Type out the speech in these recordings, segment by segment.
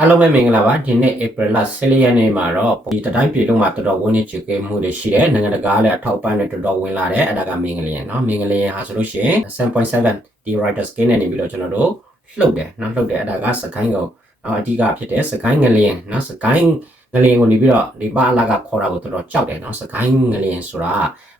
အားလုံးပဲမင်္ဂလာပါဒီနေ့ April လ14ရက်နေ့မှာတော့ဒီတတိုင်းပြည်လုံးမှာတော်တော်ဝင်းနေချေခဲ့မှုတွေရှိတယ်နိုင်ငံတကာလည်းအထောက်ပံ့နဲ့တော်တော်ဝင်လာတယ်အဲ့ဒါကမင်္ဂလာရယ်เนาะမင်္ဂလာရယ်ဟာဆိုလို့ရှိရင်7.7ဒီ writer scale နဲ့နေပြီးတော့ကျွန်တော်တို့လှုပ်တယ်เนาะလှုပ်တယ်အဲ့ဒါကစကိုင်းကိုเนาะအဓိကဖြစ်တယ်စကိုင်းငလျင်เนาะစကိုင်းငလျင်ကိုနေပြီးတော့ဒီမအလာကခေါ်တာကိုတော်တော်ကြောက်တယ်เนาะစကိုင်းငလျင်ဆိုတာ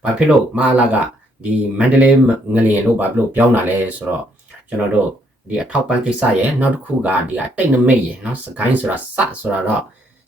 ဘာဖြစ်လို့မအလာကဒီမန္တလေးငလျင်လို့ဘာဖြစ်လို့ပြောင်းတာလဲဆိုတော့ကျွန်တော်တို့ ဒီအထောက်ပံ့ကိစ္စရယ်နောက်တစ်ခုကဒီအတိတ်နမိတ်ရယ်နော်စကိုင်းဆိုတာစဆိုတာတော့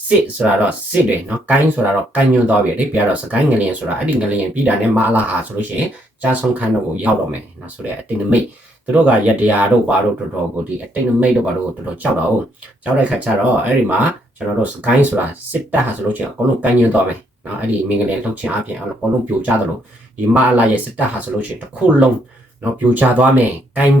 စစ်ဆိုတာတော့စစ်တယ်နော်ကိုင်းဆိုတာတော့ကိုင်းညွန်းသွားပြီလေပြရတော့စကိုင်းငလျင်ဆိုတာအဲ့ဒီငလျင်ပြီးတာနဲ့မလာဟာဆိုလို့ရှိရင်ကြာဆုံးခန်းတော့ကိုရောက်တော့မယ်နော်ဆိုတဲ့အတိတ်နမိတ်သူတို့ကရတရားတို့ပါတို့တော်တော်ကိုဒီအတိတ်နမိတ်တို့ပါတို့တော်တော်ကြောက်တော့ကြောက်တဲ့ခါကျတော့အဲ့ဒီမှာကျွန်တော်တို့စကိုင်းဆိုတာစစ်တပ်ဟာဆိုလို့ရှိရင်အကုန်လုံးကိုင်းညွန်းသွားမယ်နော်အဲ့ဒီမင်္ဂလင်လှုပ်ခြင်းအပြင်အကုန်လုံးပြိုကျတယ်လို့ဒီမလာရဲ့စစ်တပ်ဟာဆိုလို့ရှိရင်တစ်ခုလုံး နော်ပြိုချသွားမယ်၊ကိုင်း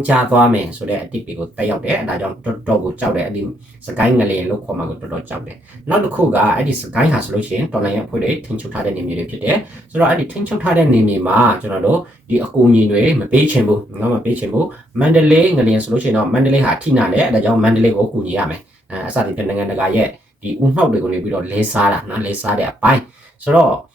ချသွားမယ်ဆိုတဲ့အတိတ်တွေကိုတက်ရောက်တယ်။အဲဒါကြောင့်တော်တော်ကိုကြောက်တယ်။အဲ့ဒီစကိုင်းငလင်လို့ခေါ်မှာကိုတော်တော်ကြောက်တယ်။နောက်တစ်ခုကအဲ့ဒီစကိုင်းဟာဆိုလို့ရှိရင်တော်လိုင်းရဖွဲ့တွေထင်းချုပ်ထားတဲ့နေမြေတွေဖြစ်တယ်။ဆိုတော့အဲ့ဒီထင်းချုပ်ထားတဲ့နေမြေမှာကျွန်တော်တို့ဒီအကူအညီတွေမပေးချင်ဘူး။ငါမပေးချင်ဘူး။မန္တလေးငလင်ဆိုလို့ရှိရင်တော့မန္တလေးဟာအထိနာတယ်။အဲဒါကြောင့်မန္တလေးကိုကူညီရမယ်။အဲအစဒီနိုင်ငံတကာရဲ့ဒီဥနှောက်တွေကိုနေပြီးတော့လဲစားတာနော်လဲစားတဲ့အပိုင်းဆိုတော့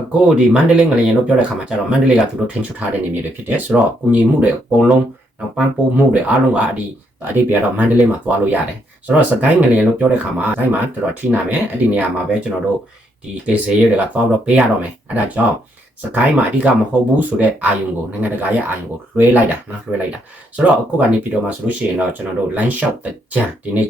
အခုဒီမန္တလေးငလျင်လို့ပြောတဲ့ခါမှာကျတော့မန္တလေးကသူတို့ထင်ချူထားတဲ့နေမြေတွေဖြစ်တယ်ဆိုတော့ကုညီမှုတွေအကုန်လုံးနောက်ပန်းပိုးမှုတွေအားလုံးကအဒီအတိတ်ပြတော့မန္တလေးမှာသွားလို့ရတယ်ဆိုတော့စကိုင်းငလျင်လို့ပြောတဲ့ခါမှာစကိုင်းမှာတော်တော်ထိနာမယ်အဲ့ဒီနေရာမှာပဲကျွန်တော်တို့ဒီကေဆေးတွေကသွားတော့ပေးရတော့မယ်အဲ့ဒါကြောင့်စကိုင်းမှာအဓိကမဟုတ်ဘူးဆိုတဲ့အာယုံကိုနိုင်ငံတကာရဲ့အာယုံကိုလွှဲလိုက်တာနော်လွှဲလိုက်တာဆိုတော့အခုကနေပြီးတော့မှဆိုလို့ရှိရင်တော့ကျွန်တော်တို့ line shot တကြံဒီနေ့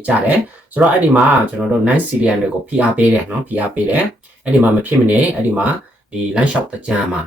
ကြားတယ်ဆိုတော့အဲ့ဒီမှာကျွန်တော်တို့9 cilian တွေကိုဖိအားပေးတယ်နော်ဖိအားပေးတယ်အဲ့ဒီမှာမဖြစ်မနေအဲ့ဒီမှာ ဒီ line shop တကြံမှာ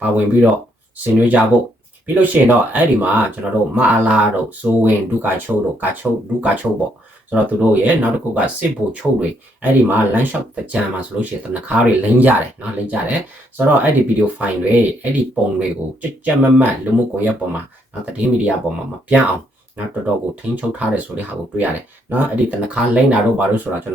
ပါဝင်ပြီးတော့ဆင်နွှဲကြဖို့ပြီးလို့ရှိရင်တော့အဲ့ဒီမှာကျွန်တော်တို့မအားလာတို့စိုးဝင်ဒုက္ခချုပ်တို့ကာချုပ်ဒုက္ခချုပ်ပေါ့ဆိုတော့သူတို့ရဲ့နောက်တစ်ခုကစစ်ဖို့ချုပ်တွေအဲ့ဒီမှာ line shop တကြံမှာဆိုလို့ရှိရင်တနခါတွေလိမ့်ကြတယ်နော်လိမ့်ကြတယ်ဆိုတော့အဲ့ဒီ video file တွေအဲ့ဒီပုံတွေကိုကြက်ကြက်မမတ်လူမှုကွန်ရက်ပေါ်မှာနော်သတင်းမီဒီယာပေါ်မှာမပြန့်အောင်နော်တော်တော်ကိုထိန်းချုပ်ထားတယ်ဆိုတဲ့ဟာကိုတွေ့ရတယ်နော်အဲ့ဒီတနခါလိမ့်တာတို့ဘာလို့ဆိုတော့ကျွန်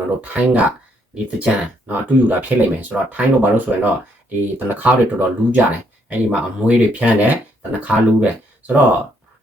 တော်တို့ထိုင်းက ဒီတကြံနော်အတူယူတာဖြစ်လိမ့်မယ်ဆိုတော့ထိုင်းတို့ဘာလို့ဆိုရင်တော့ဒီတနခါတွေတော်တော်လူးကြတယ်အဲ့ဒီမှာအမွှေးတွေဖြန်းတယ်တနခါလူးတယ်ဆိုတော့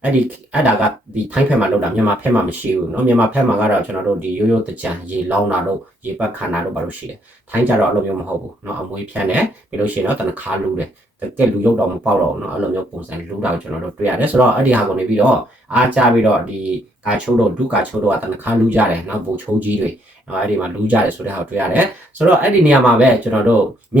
အဲ့ဒီအဲ့ဒါကဒီထိုင်းဖက်မှာလောက်တာမြန်မာဖက်မှာမရှိဘူးเนาะမြန်မာဖက်မှာကတော့ကျွန်တော်တို့ဒီရိုးရိုးတကြံရေလောင်းတာတို့ရေပတ်ခါနာတို့ဘာလို့ရှိတယ်ထိုင်းကြတော့အဲ့လိုမျိုးမဟုတ်ဘူးเนาะအမွှေးဖြန်းတယ်ပြီးလို့ရှိရင်တော့တနခါလူးတယ်တကယ်လူရုပ်တော့မပေါက်တော့ဘူးเนาะအဲ့လိုမျိုးပုံစံလူးတာကိုကျွန်တော်တို့တွေ့ရတယ်ဆိုတော့အဲ့ဒီဟာကိုနေပြီးတော့အားကြပြီးတော့ဒီကာချိုးတို့ဒုကာချိုးတို့ကတနခါလူးကြတယ်เนาะဘူချိုးကြီးတွေ နော်အဲ့ဒီမှာလူးကြတယ်ဆိုတဲ့ဟာတွေ့ရတယ်ဆိုတော့အဲ့ဒီနေရာမှာပဲကျွန်တော်တို့မြ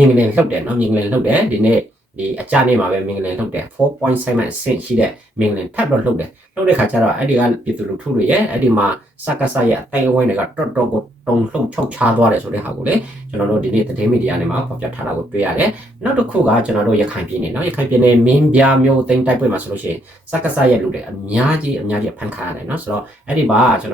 င်ကလင်လှုပ်တယ်နော်မြင်ကလင်လှုပ်တယ်ဒီနေ့ဒီအကြနေ့မှာပဲမင်္ဂလင်ထုတ်တယ်4.7အဆင့်ရှိတဲ့မင်္ဂလင်ထပ်တော့ထုတ်တယ်ထုတ်တဲ့ခါကျတော့အဲ့ဒီကပြည်သူလူထုတွေရဲ့အဲ့ဒီမှာစက္ကစရဲ့အတိုင်းအဝိုင်းတွေကတော်တော်ကိုတုံလှုပ်ချုပ်ချားသွားတယ်ဆိုတဲ့ဟာကိုလေကျွန်တော်တို့ဒီနေ့သတင်းမီဒီယာတွေမှာဖော်ပြထားတာကိုတွေ့ရတယ်နောက်တစ်ခုကကျွန်တော်တို့ရခိုင်ပြည်နယ်နော်ရခိုင်ပြည်နယ်မင်းပြမျိုးသိမ်းတိုက်ပွဲမှာဆိုလို့ရှိရင်စက္ကစရဲ့လူတွေအများကြီးအများကြီးဖန်ခါရတယ်နော်ဆိုတော့အဲ့ဒီမှာကျွန်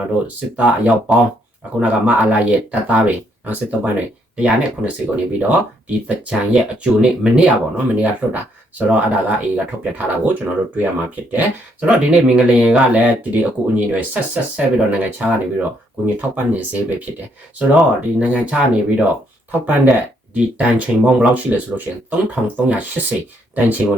တော်တို့စစ်သားအယောက်ပေါင်း ခုနကမအလာရဲ့တပ်သားတွေနော်စစ်တပ်ပိုင်းတွေ190ကိုနေပြီးတော့ဒီတကြံရဲ့အကျိုးနဲ့မနေ့ကပေါ့နော်မနေ့ကလွတ်တာဆိုတော့အဲ့ဒါကအေကထုတ်ပြထားတာကိုကျွန်တော်တို့တွေ့ရမှာဖြစ်တယ်ဆိုတော့ဒီနေ့မင်္ဂလင်ကလည်းဒီဒီအကူအညီတွေဆက်ဆက်ဆက်ပြီးတော့နိုင်ငံခြားကနေပြီးတော့ကိုကြီးထောက်ပံ့နေစေပဲဖြစ်တယ်ဆိုတော့ဒီနိုင်ငံခြားနေပြီးတော့ထောက်ပံ့တဲ့ ဒီတန်ချိန်ပေါင်းဘယ်လောက်ရှိလဲဆိုလို့ရှိရင်3380တန်ချိန်ကို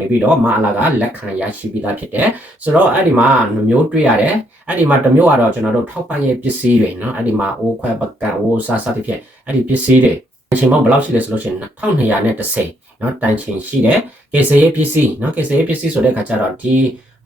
နေပြီးတော့မအလာကလက်ခံရရှိပြီးသားဖြစ်တယ်ဆိုတော့အဲ့ဒီမှာနှမျိုးတွေ့ရတယ်အဲ့ဒီမှာတစ်မျိုးကတော့ကျွန်တော်တို့ထောက်ပံ့ရဲ့ပစ္စည်းတွေเนาะအဲ့ဒီမှာအိုးခွဲပကံအိုးစားစားတစ်ဖြစ်အဲ့ဒီပစ္စည်းတွေတန်ချိန်ပေါင်းဘယ်လောက်ရှိလဲဆိုလို့ရှိရင်1210เนาะတန်ချိန်ရှိတယ်ကေဆေးရေးပစ္စည်းเนาะကေဆေးရေးပစ္စည်းဆိုတဲ့အခါကျတော့ဒီ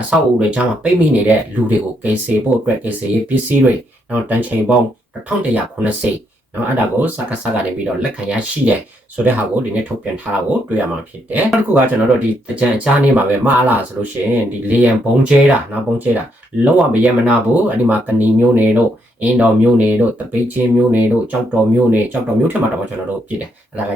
အဆောက်အဦတွေကြားမှာပိတ်မိနေတဲ့လူတွေကိုကေဆေးဖို့အတွက်ကေဆေးရေးပစ္စည်းတွေเนาะတန်ချိန်ပေါင်း1190 နော်အဲ့ဒါကိုစကားစကားနေပြီးတော့လက်ခံရရှိတယ်ဆိုတဲ့ဟာကိုဒီနေ့ထုတ်ပြန်ထားတာကိုတွေ့ရမှာဖြစ်တယ်နောက်တစ်ခုကကျွန်တော်တို့ဒီတကြံအချားနေမှာပဲမအားလားဆိုလို့ရှိရင်ဒီလေယံဘုံကျဲတာနော်ဘုံကျဲတာလုံးဝမရမနာဘူးအဲ့ဒီမှာကဏီမျိုးနေတို့အင်းတော်မျိုးနေတို့တပိတ်ချင်းမျိုးနေတို့ကြောက်တော်မျိုးနေကြောက်တော်မျိုးထက်မှာတော့ကျွန်တော်တို့ပြည့်တယ်အဲ့ဒါက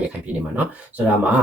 ရခိုင်ပြည်နေမှာနော်ဆိုတော့မှာ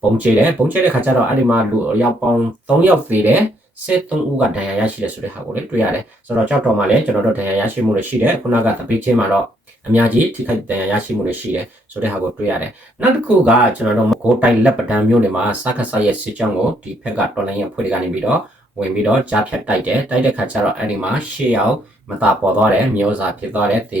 ဘုံကျဲတယ်ဘုံကျဲတဲ့ခါကျတော့အဲ့ဒီမှာလူရောက်ပေါင်း3ယောက်သေးတယ် 73ဦးကဒဏ်ရာရရှိတယ်ဆိုတဲ့ဟာကိုလည်းတွေ့ရတယ်ဆိုတော့ကြောက်တော်မှာလည်းကျွန်တော်တို့ဒဏ်ရာရရှိမှုတွေရှိတယ်ခုနကတပိတ်ချင်းမှာတော့အများကြီးထိခိုက်ဒဏ်ရာရရှိမှုတွေရှိတယ်ဆိုတဲ့ဟာကိုတွေ့ရတယ်နောက်တစ်ခုကကျွန်တော်တို့ကိုတိုင်လက်ပဒံမျိုးတွေမှာစကားဆရဲ့စစ်ကြောင်းကိုဒီဖက်ကတော်လိုင်းရဲ့ဖွဲ့တွေကနေပြီးတော့ဝင်ပြီးတော့ကြားဖြတ်တိုက်တယ်တိုက်တဲ့ခါကျတော့အဲ့ဒီမှာရှေ့ရောက်မသာပေါ်သွားတယ်မျိုးစာဖြစ်သွားတယ်သေ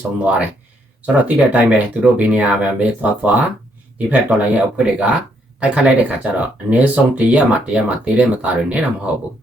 ဆုံးသွားတယ်ဆိုတော့တိတဲ့အတိုင်းပဲသူတို့ဘီနီယာပဲမေးသွားသွားဒီဖက်တော်လိုင်းရဲ့အဖွဲ့တွေကတိုက်ခတ်လိုက်တဲ့ခါကျတော့အနည်းဆုံးတရက်မှတရက်မှသေတဲ့မသားတွေနေတာမဟုတ်ဘူး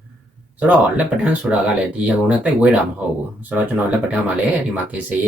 ဆိုတော့လက်ပဒံဆိုတာကလည်းဒီရန်ကုန်နဲ့တိတ်ဝဲတာမဟုတ်ဘူးဆိုတော့ကျွန်တော်လက်ပဒံမှာလည်းဒီမှာကေစီ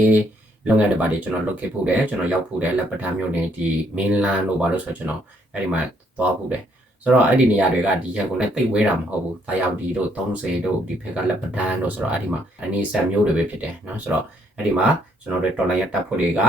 လုပ်ငန်းတွေပါတွေကျွန်တော်လုပ်ခဲ့ဖို့တယ်ကျွန်တော်ရောက်ဖို့တယ်လက်ပတန်းမြို့နယ်ဒီ mainland လို့ပါလို့ဆိုကျွန်တော်အဲ့ဒီမှာသွားဖို့တယ်ဆိုတော့အဲ့ဒီနေရာတွေကဒီရန်ကုန်နဲ့တိတ်ဝဲတာမဟုတ်ဘူးတာယောက်ဒီတို့30တို့ဒီဖက်ကလက်ပတန်းတို့ဆိုတော့အဲ့ဒီမှာအနည်းဆက်မျိုးတွေပဲဖြစ်တယ်เนาะဆိုတော့အဲ့ဒီမှာကျွန်တော်တို့တော်လိုင်းရတပ်ဖို့တွေက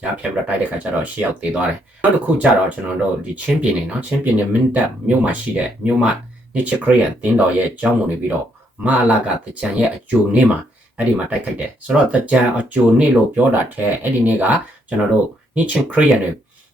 ကြားဖြတ်ပြီးတိုက်တဲ့ခါကျတော့ရှေ့ရောက်သေးသွားတယ်နောက်တစ်ခုကျတော့ကျွန်တော်တို့ဒီချင်းပြင်းနေเนาะချင်းပြင်းနေမင်းတပ်မြို့မှာရှိတဲ့မြို့မှာ ညချခရီးယန်တင်းတော်ရဲ့ကျောင်းဝင်နေပြီးတော့မအလာကတကြံရဲ့အကျိုးနေ့မှာအဲ့ဒီမှာတိုက်ခိုက်တယ်ဆိုတော့တကြံအကျိုးနေ့လို့ပြောတာထဲအဲ့ဒီနေ့ကကျွန်တော်တို့ညချခရီးယန်တွေ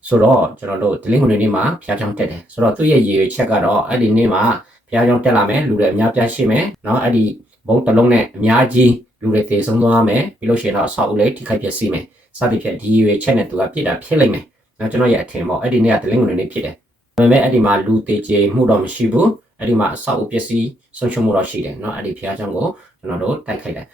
ဆိုတော့ကျွန်တော်တို့ဒလင်းဝင်နေ့မှာဖျားချောင်းတက်တယ်ဆိုတော့သူ့ရဲ့ရည်ရွယ်ချက်ကတော့အဲ့ဒီနေ့မှာဖျားချောင်းတက်လာမယ်လူတွေအများပြားရှိမယ်เนาะအဲ့ဒီဘုံတစ်လုံးနဲ့အများကြီးလူတွေတည်ဆုံးသွားမယ်ပြီးလို့ရှိရင်တော့အဆောက်အဦလေးထိခိုက်ပျက်စီးမယ်စသဖြင့်ဒီရွေချက်နဲ့သူကပြစ်တာဖြစ်လိမ့်မယ်။နော်ကျွန်တော်ရဲ့အထင်ပေါ့အဲ့ဒီနေ့ကတလင်းဝင်နေဖြစ်တယ်။ဒါပေမဲ့အဲ့ဒီမှာလူတေကျေမှုတော့မရှိဘူး။ အဲ့ဒီမှာအဆောက်အဦပစ္စည်းဆုံးရှုံးမှုတော့ရှိတယ်နော်အဲ့ဒီဖျားချောင်းကိုကျွန်တော်တို့တိုက်ခိုက်တယ်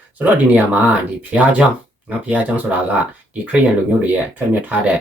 ။ဆိုတော့ဒီနေရာမှာဒီဖျားချောင်းနော်ဖျားချောင်းဆိုတာကဒီခရစ်ယာန်လူမျိုးတွေရဲ့အထွတ်မြတ်ထားတဲ့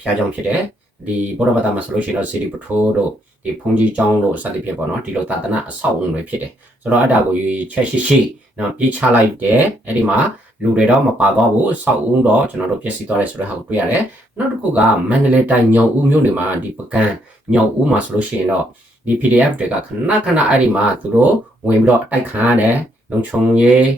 ဖျားချောင်းဖြစ်တယ်။ဒီဘောရဘတာမှာဆိုလို့ရှိရင်တော့စီတီပထိုးတို့ဒီဖုန်ကြီးကျောင်းတို့စသဖြင့်ပေါ့နော်ဒီလိုသာသနာအဆောက်အုံတွေဖြစ်တယ်။ဆိုတော့အဲ့ဒါကိုယူချက်ရှိရှိနော်ပြေးချလိုက်တယ်အဲ့ဒီမှာလူတွေတော့မပါသွားဘူးစောက်ဦးတော့ကျွန်တော်တို့ပြည့်စည်သွားတယ်ဆိုတဲ့ဟာကိုတွေ့ရတယ်နောက်တစ်ခုကမန္တလေးတိုင်းညောင်ဦးမြို့နယ်မှာဒီပကံညောင်ဦးမှာဆိုလို့ရှိရင်တော့ ဒီ PDF တွေကခဏခဏအဲ့ဒီမှာသူတို့ဝင်ပြီးတော့အတိုက်ခံရတယ်လုံခြုံရေး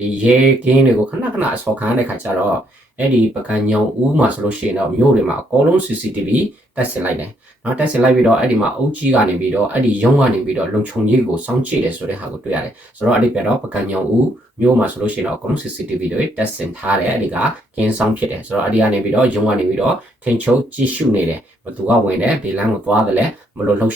ဒီရေကင်းတွေကိုခဏခဏအစော်ခံရတဲ့ခါကျတော့ အဲ့ဒီပကံညောင်ဦးမှာဆိုလို့ရှိရင်တော့မြို့တွေမှာအကုန်လုံး CCTV တက်ဆင်လိုက်တယ်။နော်တက်ဆင်လိုက်ပြီးတော့အဲ့ဒီမှာအုပ်ကြီးကနေပြီးတော့အဲ့ဒီရုံးကနေပြီးတော့လုံခြုံရေးကိုစောင့်ကြည့်တယ်ဆိုတဲ့ဟာကိုတွေ့ရတယ်။ဆိုတော့အဲ့ဒီပြတော့ပကံညောင်ဦးမြို့မှာဆိုလို့ရှိရင်တော့အကုန်လုံး CCTV တွေတက်ဆင်ထားတယ်အဲ့ဒီကကင်းဆောင်ဖြစ်တယ်။ဆိုတော့အဲ့ဒီကနေပြီးတော့ရုံးကနေပြီးတော့ထင်ချုပ်ကြည့်ရှုနေတယ်။ဘသူကဝင်တယ်ဒီလမ်းကိုသွားတယ်လဲမလို့လှုပ်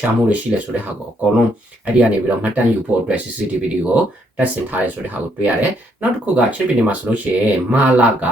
ရှားမှုတွေရှိလဲဆိုတဲ့ဟာကိုအကုန်လုံးအဲ့ဒီကနေပြီးတော့မှတ်တမ်းယူဖို့အတွက် CCTV တွေကိုတက်ဆင်ထားတယ်ဆိုတဲ့ဟာကိုတွေ့ရတယ်။နောက်တစ်ခုကချင်းပြည်နယ်မှာဆိုလို့ရှိရင်မာလာက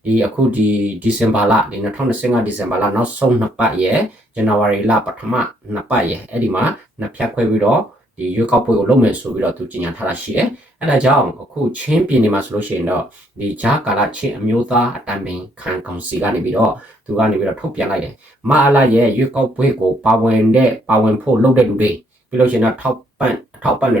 ဒီအခုဒီဒီဇင်ဘာလဒီ2025ဒီဇင်ဘာလနောက်ဆုံးနှစ်ပတ်ရဲ့ဇန်နဝါရီလပထမနှစ်ပတ်ရဲ့အဲ့ဒီမှာနှစ်ဖြတ်ခွဲပြီးတော့ဒီရွေးကောက်ပွဲကိုလုပ်မယ်ဆိုပြီးတော့သူကြေညာထားတာရှိတယ်။အဲဒါကြောင့်အခုချင်းပြည်နယ်မှာဆိုလို့ရှိရင်တော့ဒီဂျာကာလာချင်းအမျိုးသားအတိုင်ပင်ခံကောင်စီကနေပြီးတော့သူကနေပြီးတော့ထုတ်ပြန်လိုက်တယ်။မအလာရဲ့ရွေးကောက်ပွဲကိုပါဝင်တဲ့ပါဝင်ဖို့လုပ်တဲ့လူတွေပြီးလို့ရှိရင်တော့ထောက်ပံ့ထောက်ပံ့တွေ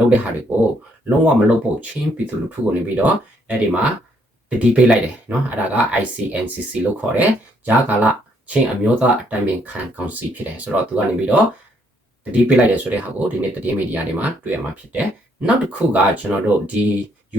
လုပ်တဲ့ဟာတွေကိုလုံးဝမလုပ်ဖို့ချင်းပြည်သူလူထုကိုနေပြီးတော့အဲ့ဒီမှာ တတိပေးလိုက်တယ်เนาะအဲ့ဒါက ICNCC လို့ခေါ်တယ်ဂျာကာလာချင်းအမျိုးသားအတိုင်ပင်ခံကောင်စီဖြစ်တယ်ဆိုတော့သူကနေပြီးတော့တတိပေးလိုက်တယ်ဆိုတဲ့ဟာကိုဒီနေ့တတိမီဒီယာတွေမှာတွေ့ရမှာဖြစ်တယ်နောက်တစ်ခုကကျွန်တော်တို့ဒီ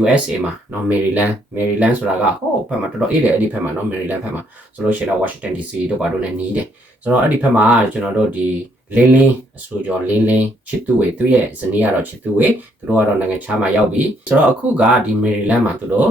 USA မှာเนาะ Maryland Maryland ဆိုတာကဟိုဘက်မှာတော်တော်အေးတယ်အဲ့ဒီဘက်မှာเนาะ Maryland ဘက်မှာဆိုလို့ရှိရင်တော့ Washington DC တို့ဘာတို့လည်းနီးတယ်ဆိုတော့အဲ့ဒီဘက်မှာကျွန်တော်တို့ဒီလင်းလင်းအဆိုကျော်လင်းလင်းချစ်သူဝေသူရဲ့ဇနီးကတော့ချစ်သူဝေသူတို့ကတော့နိုင်ငံခြားမှာရောက်ပြီဆိုတော့အခုကဒီ Maryland မှာသူတို့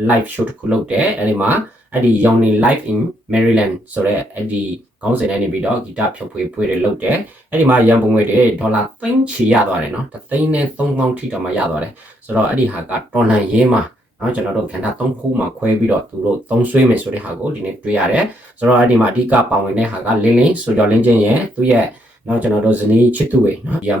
live show တစ်ခုလုပ်တယ်အဲ့ဒီမှာအဲ့ဒီ Yoni Live in Maryland ဆိုတဲ့အဲ့ဒီခေါင်းစဉ်နဲ့နေပြီးတော့ဂီတဖြုတ်ဖွေဖွေတွေလုပ်တယ်အဲ့ဒီမှာရန်ပုံငွေတွေဒေါ်လာသိန်းချီရသွားတယ်နော်တသိန်းနဲ့3000ထိတောင်မှရသွားတယ်ဆိုတော့အဲ့ဒီဟာကတော်လန်ရေးမှာနော်ကျွန်တော်တို့ခန္ဓာ၃ခုမှာခွဲပြီးတော့သူတို့သုံးဆွေးမယ်ဆိုတဲ့ဟာကိုဒီနေ့တွေ့ရတယ်ဆိုတော့အဲ့ဒီမှာအဓိကပါဝင်တဲ့ဟာကလင်းလင်းဆိုကြော်လင်းချင်းရဲ့သူရဲ့နော်ကျွန်တော်တို့ဇနီးချစ်သူပဲနော်ရန်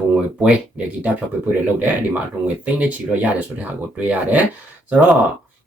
ပုံငွေပွဲဒီဂီတဖြောက်ပွေပွေတွေလုပ်တယ်အဲ့ဒီမှာလုံငွေသိန်းနဲ့ချီတော့ရတယ်ဆိုတဲ့ဟာကိုတွေ့ရတယ်ဆိုတော့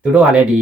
သူတို့ကလည်းဒီ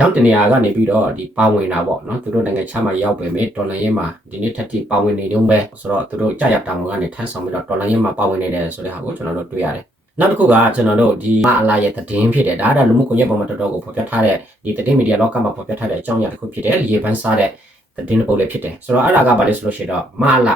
တောက်တနေရာကနေပြီးတော့ဒီပါဝင်တာပေါ့နော်သူတို့နိုင်ငံခြားမှာရောက်ပေမဲ့ဒေါ်လာရင်းမှာဒီနေ့ထက်ထိပါဝင်နေတုန်းပဲဆိုတော့သူတို့ကြာရတောင်ကနေထမ်းဆောင်ပြီးတော့ဒေါ်လာရင်းမှာပါဝင်နေတယ်ဆိုတဲ့ဟာကိုကျွန်တော်တို့တွေ့ရတယ်နောက်တစ်ခုကကျွန်တော်တို့ဒီမအလာရဲ့သတင်းဖြစ်တယ်ဒါကလူမှုကွန်ရက်ပေါ်မှာတော်တော်ကိုဖော်ပြထားတဲ့ဒီသတင်းမီဒီယာလောကမှာဖော်ပြထားတဲ့အကြောင်းအရာတစ်ခုဖြစ်တယ်ရေပန်းစားတဲ့သတင်းပုတ်လည်းဖြစ်တယ်ဆိုတော့အဲ့ဒါကဘာလဲဆိုလို့ရှိရင်တော့မအလာ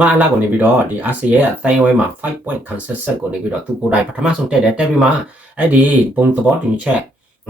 မအလာကိုနေပြီးတော့ဒီအာဆီယံအတိုင်းဝဲမှာ5 point consensus ကိုနေပြီးတော့သူကိုယ်တိုင်ပထမဆုံးတက်တယ်တက်ပြီးမှအဲ့ဒီပုံသဘောတူညီချက်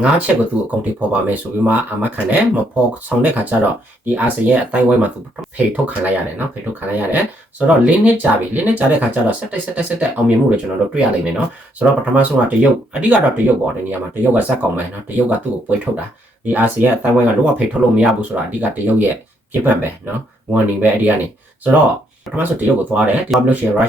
ငါးချက်ကိုသူအကောင့်တွေပေါ်ပါမယ်ဆိုပြီးမှအမခံတယ်မဖော်ဆောင်တဲ့ခါကျတော့ဒီအာဆီယံအတိုင်းဝဲမှာသူဖေထုတ်ခံလိုက်ရတယ်နော်ဖေထုတ်ခံလိုက်ရတယ်ဆိုတော့၄နှစ်ကြာပြီ၄နှစ်ကြာတဲ့ခါကျတော့ဆက်တက်ဆက်တက်ဆက်တက်အောင်မြင်မှုတွေကျွန်တော်တို့တွေ့ရလိမ့်မယ်နော်ဆိုတော့ပထမဆုံးကတရုတ်အဓိကတော့တရုတ်ပေါ့ဒီနေရာမှာတရုတ်ကဇက်ကောင်ပဲနော်တရုတ်ကသူ့ကိုပွဲထုတ်တာဒီအာဆီယံအတိုင်းဝဲကလုံးဝဖေထုတ်လို့မရဘူးဆိုတော့အဓိကတရုတ်ရဲ့ပြစ်ပံ့ပဲနော်ဝန်နေပဲအဒီကနေဆိုတော့ပထမဆုံးတရုတ်ကိုသွားတယ်ဒီလို့ရှိရင်ရု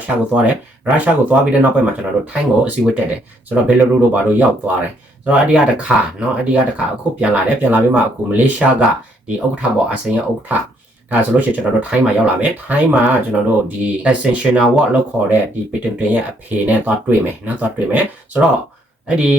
ရှားကိုသွားတယ်ရုရှားကိုသွားပြီးတဲ့နောက်ပိုင်းမှာကျွန်တော်တို့ထိုင်းကိုအစည်းအဝေးတက်တယ်ဆိုတော့ဘယ်လိုလိုပါလို့ရောက်သွားတယ် ဆိုတော့အဒီကတခါเนาะအဒီကတခါအခုပြန်လာတယ်ပြန်လာပြီးမှအခုမလေးရှားကဒီဥက္ကဋ္ဌပေါ့အာဆီယံဥက္ကဋ္ဌဒါဆိုလို့ရှိရင်ကျွန်တော်တို့ထိုင်းမှာရောက်လာမယ်ထိုင်းမှာကျွန်တော်တို့ဒီ extensional work လောက်ခေါ်တဲ့ဒီ patent ရဲ့အဖေနဲ့သွားတွေ့မယ်နော်သွားတွေ့မယ်ဆိုတော့အဲ့ဒီ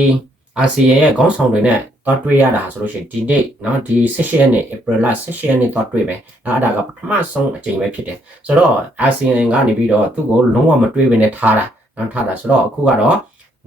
အာဆီယံရဲ့ခေါင်းဆောင်တွေနဲ့သွားတွေ့ရတာဆိုလို့ရှိရင်ဒီနေ့เนาะဒီ16ရက်နေ့ April 16ရက်နေ့သွားတွေ့မယ်။အဲ့ဒါကပထမဆုံးအကြိမ်ပဲဖြစ်တယ်။ဆိုတော့အာဆီယံကနေပြီးတော့သူ့ကိုလုံးဝမတွေ့ဘဲနဲ့ထားတာ။နော်ထားတာဆိုတော့အခုကတော့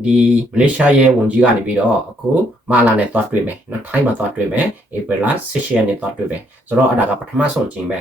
ဒီမလေးရှားရဲ့ဝန်ကြီးကနေပြီးတော့အခုမာလာနဲ့သွားတွေ့မယ်နော်ထိုင်းမှာသွားတွေ့မယ်ဧပြီလ16ရက်နေ့သွားတွေ့မယ်ဆိုတော့အဲ့ဒါကပထမဆုံးချိန်ပဲ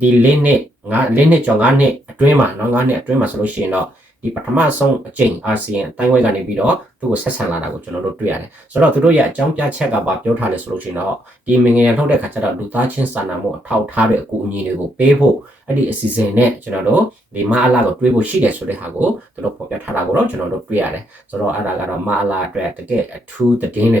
ဒီလေးနှစ်ငါလေးနှစ်ကျော်ငါနှစ်အတွင်းမှာနော်ငါနှစ်အတွင်းမှာဆိုလို့ရှိရင်တော့ ဒီပထမဆုံးအကြိမ်အာဆီယံအတိုင်းဝဲကနေပြီးတော့သူ့ကိုဆက်ဆံလာတာကိုကျွန်တော်တို့တွေ့ရတယ်ဆိုတော့သူတို့ရဲ့အကြောင်းပြချက်ကဘာပြောထားလဲဆိုလို့ရှိရင်တော့ဒီမင်္ဂလာထုတ်တဲ့ခါကျတော့လူသားချင်းစာနာမှုအထောက်ထားတဲ့အကူအညီတွေကိုပေးဖို့အဲ့ဒီအစီအစဉ်နဲ့ကျွန်တော်တို့ဒီမအလာကိုတွေးဖို့ရှိတယ်ဆိုတဲ့ဟာကိုသူတို့ပေါ်ပြထားတာကိုတော့ကျွန်တော်တို့တွေ့ရတယ်ဆိုတော့အဲ့ဒါကတော့မအလာအတွက်တကယ်အထူးသတင်းတွေ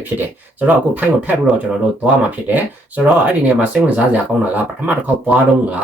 ဖြစ်တယ်ဆိုတော့အခုထိုင်းကိုထပ်ပြီးတော့ကျွန်တော်တို့သွားမှာဖြစ်တယ်ဆိုတော့အဲ့ဒီနေရာမှာစိတ်ဝင်စားစရာကောင်းတာကပထမတစ်ခေါက်သွားတော့က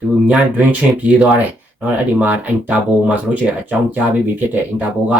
သူညတွင်းချင်းပြေးသွားတယ် နော်အဲ့ဒီမှာအင်တာပိုမှာဆိုလို့ရှိရင်အကြောင်းကြားပြီးပြီဖြစ်တဲ့အင်တာပိုက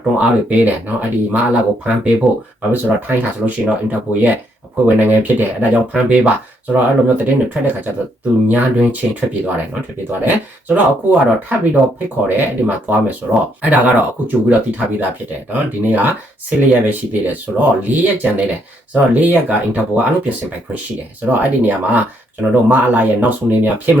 တွန်းအားတွေပေးတယ်နော်အဲ့ဒီမအလာကိုဖမ်းပေးဖို့ဘာလို့ဆိုတော့ထိုင်းဟာဆိုလို့ရှိရင်တော့အင်တာပိုရဲ့အဖွဲ့ဝင်နိုင်ငံဖြစ်တယ်အဲ့ဒါကြောင့်ဖမ်းပေးပါဆိုတော့အဲ့လိုမျိုးသတင်းတွေထွက်တဲ့ခါကျတော့သူညာတွင်ချင်းထွက်ပြေးသွားတယ်နော်ထွက်ပြေးသွားတယ်ဆိုတော့အခုကတော့ထပ်ပြီးတော့ဖိတ်ခေါ်တယ်အဲ့ဒီမှာသွားမယ်ဆိုတော့အဲ့ဒါကတော့အခုကြိုပြီးတော့တည်ထားပြီးသားဖြစ်တယ်နော်ဒီနေ့ကဆေးလျက်ပဲရှိသေးတယ်ဆိုတော့၄ရက်ကြံသေးတယ်ဆိုတော့၄ရက်က interval ကအလုပ်ပြင်ဆင်ပိုင်ခွင့်ရှိတယ်ဆိုတော့အဲ့ဒီနေရာမှာကျွန်တော်တို့မအလာရဲ့နောက်ဆုံးနေများဖြစ်မ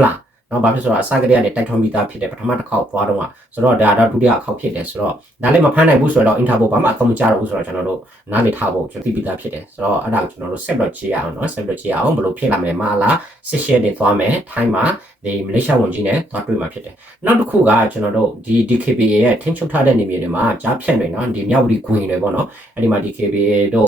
လား နော်ဘာဖြစ်ဆိုတော့အစကတည်းကနေတိုက်ထွန်းပြီးသားဖြစ်တယ်ပထမတစ်ခေါက်သွားတော့ဆိုတော့ဒါတော့ဒုတိယအခေါက်ဖြစ်တယ်ဆိုတော့ဒါလည်းမဖမ်းနိုင်ဘူးဆိုတော့ interval ဘာမှအသုံးမချတော့ဘူးဆိုတော့ကျွန်တော်တို့နားလေထားဖို့ကျွန်တော်သိပြီးသားဖြစ်တယ်ဆိုတော့အဲ့ဒါကိုကျွန်တော်တို့ set တော့ကြည့်ရအောင်နော် set တော့ကြည့်ရအောင်ဘယ်လိုဖြစ်လာမလဲမလားစစ်ရှယ်တွေသွားမယ်ထိုင်းမှာဒီမလေးရှားဝန်ကြီးနဲ့သွားတွေ့မှာဖြစ်တယ်နောက်တစ်ခုကကျွန်တော်တို့ဒီ DKBA ရဲ့ထင်းချုပ်ထားတဲ့နေမြေတွေမှာကြားဖြတ်တွေနော်ဒီမြောက်ဝတီခွင်တွေပေါ့နော်အဲ့ဒီမှာ DKBA တို့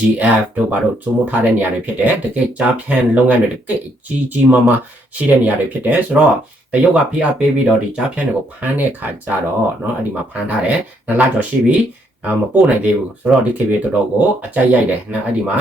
GF တို့ဘာတို့စုံမထားတဲ့နေရာတွေဖြစ်တယ်တကယ်ကြားဖြတ်လုပ်ငန်းတွေတကယ်ကြီးကြီးမားမား ရှိတဲ့နေရာတွေဖြစ်တယ်ဆိုတော့တရုတ်ကဖိအားပေးပြီးတော့ဒီကြားဖြတ်တွေကိုဖမ်းတဲ့ခါကျတော့เนาะအဲ့ဒီမှာဖမ်းထားတယ်နှစ်လကျော်ရှိပြီအာမပို့နိုင်သေးဘူးဆိုတော့ DKB တော်တော်ကိုအကြိုက်ရိုက်တယ်နော်အဲ့ဒီမှာ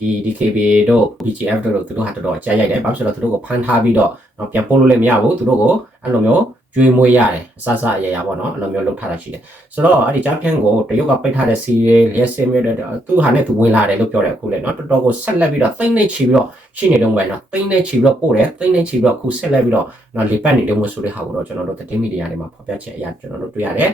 ဒီ DKB တို့ BGF တို့တို့သူတို့ဟာတော်တော်အကြိုက်ရိုက်တယ်ဘာဖြစ်လို့လဲသူတို့ကိုဖမ်းထားပြီးတော့နော်ပြန်ပို့လို့လည်းမရဘူးသူတို့ကိုအဲ့လိုမျိုးကျွေးမွေးရတယ်အဆအဆအရရပေါ့နော်အဲ့လိုမျိုးလုပ်ထားတာရှိတယ်ဆိုတော့အဲ့ဒီကြားဖြန့်ကိုတရုတ်ကပိတ်ထားတဲ့စီးရဲလျက်စင်းမြတဲ့သူဟာနဲ့သူဝင်လာတယ်လို့ပြောတယ်အခုလေနော်တော်တော်ကိုဆက်လက်ပြီးတော့သိမ့်နေချီပြီးတော့ ရှိနေတော့ပဲနော်သိမ့်နေချီပြီးတော့ပို့တယ်သိမ့်နေချီပြီးတော့အခုဆက်လက်ပြီးတော့နော်လေပတ်နေတယ်လို့ဆိုတဲ့ဟာကိုတော့ကျွန်တော်တို့သတင်းမီဒီယာတွေမှာဖော်ပြချက်အရာကျွန်တော်တို့တွေ့ရတယ်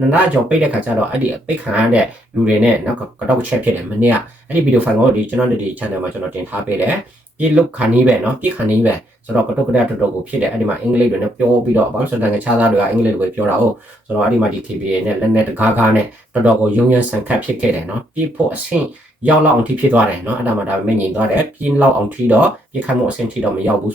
နန္ဒကျော်ပိတ်တဲ့ခါကျတော့အဲ့ဒီပိတ်ခံရတဲ့လူတွေနဲ့နော်ကတော့ချက်ဖြစ်တယ်မနေ့ကအဲ့ဒီဗီဒီယိုဖိုင်ကိုဒီကျွန်တော်တို့ဒီ channel မှာကျွန်တော်တင်ထားပေးတယ်ပြလုတ်ခါနီးပဲเนาะပြခါနီးပဲဆိုတော့ကတော့ကတဲ့တော်တော်ကိုဖြစ်တယ်အဲ့ဒီမှာအင်္ဂလိပ်တွေနဲ့ပြောပြီးတော့ဘာလို့ဆိုတော့ငါခြားသားတွေကအင်္ဂလိပ်တွေပြောတာဟုတ်ဆိုတော့အဲ့ဒီမှာဒီ KPA နဲ့လက်နဲ့တကားကားနဲ့ တော်တော်ကိုယုံရဆန်ခတ်ဖြစ်ခဲ့တယ်နော်ပြည့်ဖို့အဆင့်ရောက်လောက်အောင်ထိဖြစ်သွားတယ်နော်အဲ့ဒါမှဒါပဲငြိမ်သွားတယ်ပြင်းလောက်အောင်ထိတော့ပြခတ်မှုအဆင့်ထိတော့မရောက်ဘူး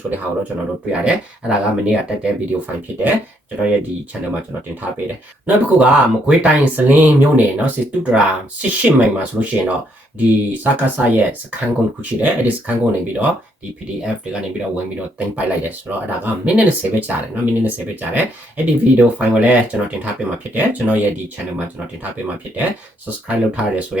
ဆိုတဲ့ဟာကိုတော့ကျွန်တော်တို့တွေ့ရတယ်အဲ့ဒါကမနေ့ကတက်တဲ့ video file ဖြစ်တယ်ကျွန်တော်ရဲ့ဒီ channel မှာကျွန်တော်တင်ထားပေးတယ်နောက်တစ်ခုကမကွေးတိုင်းစလင်းမြို့နယ်နော်စစ်တူတရာစစ်ရှိမိုင်မှာဆိုလို့ရှိရင်တော့ ဒီစကားဆရဲ့စကန်ကုန်ခုရှိတယ်အဲ့ဒီစကန်ကုန်နေပြီးတော့ဒီ PDF တွေကနေပြီးတော့ဝင်ပြီးတော့တင်ပိုက်လိုက်တယ်ဆိုတော့အဲ့ဒါကမိနစ်20ပဲကြာတယ်နော်မိနစ်20ပဲကြာတယ်အဲ့ဒီ video file ကိုလည်းကျွန်တော်တင်ထားပေးမှာဖြစ်တယ်ကျွန်တော်ရဲ့ဒီ channel မှာကျွန်တော်တင်ထားပေးမှာဖြစ်တယ် subscribe လုပ်ထားတယ်ဆိုရ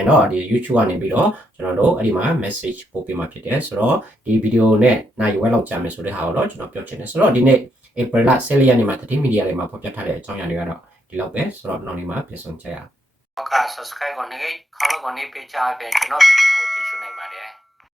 င်တော့ဒီ YouTube ကနေပြီးတော့ကျွန်တော်တို့အဲ့ဒီမှာ message ပို့ပေးမှာဖြစ်တယ်ဆိုတော့ဒီ video နဲ့နိုင်ဝက်လောက်ကြာမယ်ဆိုတဲ့ဟာကိုတော့ကျွန်တော်ပြောချင်တယ်ဆိုတော့ဒီနေ့ April 14ရက်နေ့မှာသတင်းမီဒီယာတွေမှာဖော်ပြထားတဲ့အကြောင်းအရာတွေကတော့ဒီလောက်ပဲဆိုတော့နောက်နေ့မှာပြန်ဆုံကြရအောင် ကဲ့ subscribe ကိုနေခေါင်းလောက်ကိုနေပေးချပေးကျွန်တော်ဗီဒီယိုကိုကြည့်ရှုနိုင်ပါတယ်